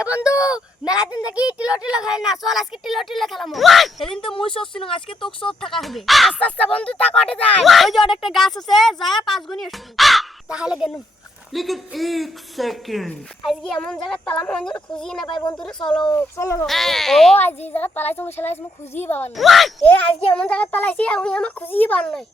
এ বন্ধু মেলা দিন থেকে টিলো টিলো খেলে না চল আজকে টিলো টিলো খেলাম। সেদিন তো মুই সব আজকে তোক সব থাকা হবে। আস্তে আস্তে আচ্ছা, আচ্ছা, বন্ধু তা কটে যায় ওই যে একটা গাছ আছে যায় পাঁচ গুণি আসবে। তাহলে গেল লেকিন এক সেকেন্ড। আজকে এমন জায়গা পালাম মন যেন খুঁজি না পাই। বন্ধুরে চলো চলো ও আজ এই জায়গা পালাই তুমি সেলাই তুমি খুঁজি পাওয়ার না এ আজকে এমন জায়গা পালাইছি আমি আমার খুঁজি পাওয়ার নাই।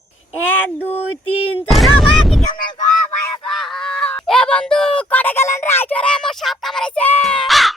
এক দুই তিন চার। ভাই কি কেমন এ বন্ধু কটে গেলেন রে আইছো রে আমার সাপ কামড়াইছে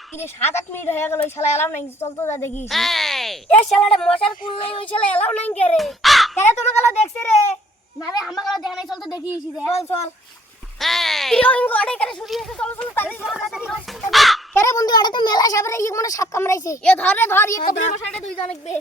কিরে সাত আট মিনিট হয়ে গেল ওই শালা এলাম নাই চল তো যা দেখি। এ শালারে মশার কুল নাই ওই শালা এলাও নাই কে রে? কেন তুমি গেল দেখছি রে? না রে আমার গেল দেখা নাই চল তো দেখি এসি দে চল চল। হিরোইন গড়ে করে শুরু হয়েছে চলো চলো তাড়াতাড়ি চলো, কেরে। বন্ধু এটা তো মেলা সাপরে মনে সাপ কামড়াইছে। এ ধর রে ধর কবরি মশাটা দুই জন দেখবে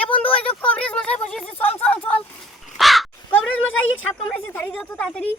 এ বন্ধু ওই যে কবরেজ মশাই বসেছে চল চল চল। কবরেজ মশাই ইয়ে সাপ কামড়াইছে তাড়াতাড়ি।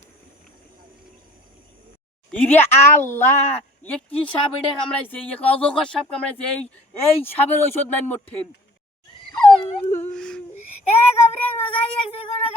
ইরে আল্লাহ ইয়ে কি সাপ এটা কামড়াইছে? ইয়ে অজগর সাপ কামড়াইছে। এই এই সাপের ঔষধ নাই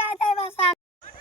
গায়তাই বাসা।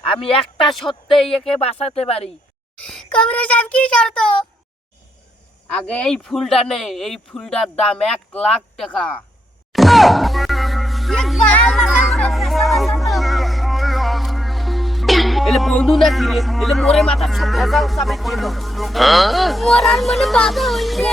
আমি একটা সত্যে ইয়েকে বাঁচাতে পারি। কবরেজ সাহেব কি শর্ত? আগে এই ফুলটা নে এই ফুলটার দাম এক লাখ টাকা। না কি রে এলে মোরে মাথা সব সাপে মরার মনে বাধা হইছে